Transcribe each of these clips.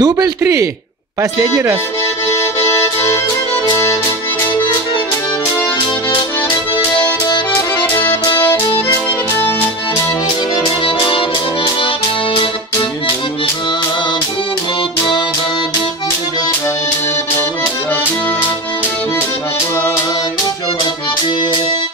Дубль три. Последний раз.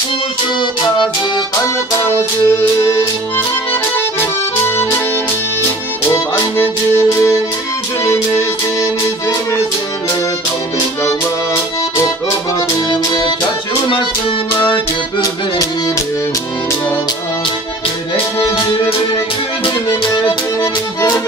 Bulutlara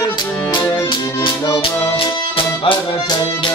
別でみんなはサンバがチャイン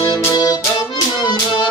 Oktobatını tavlına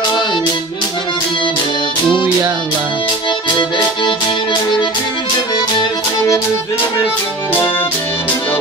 Üzülmesin Uyala.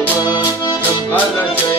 Kara çayda,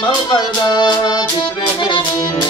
çayda Şammal karda Titremesin.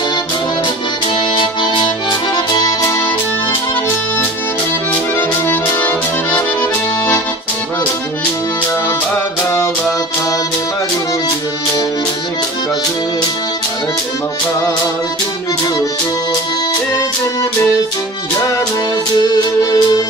Sana dünya bağala mariyo Cirmeni kakasın Kara temal kal Günlü yurdum Ezilmesin canasın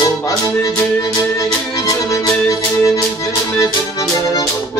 O anneciğine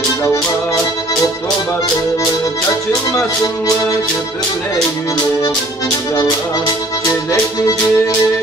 üzülmesinler Allah'a Oktobatılıp çaçılmasınlar Köpürle yüle uyalar Çeleklice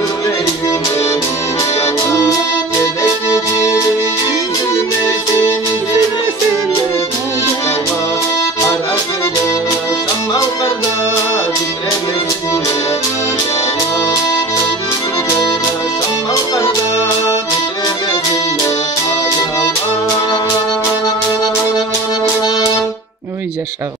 الجشع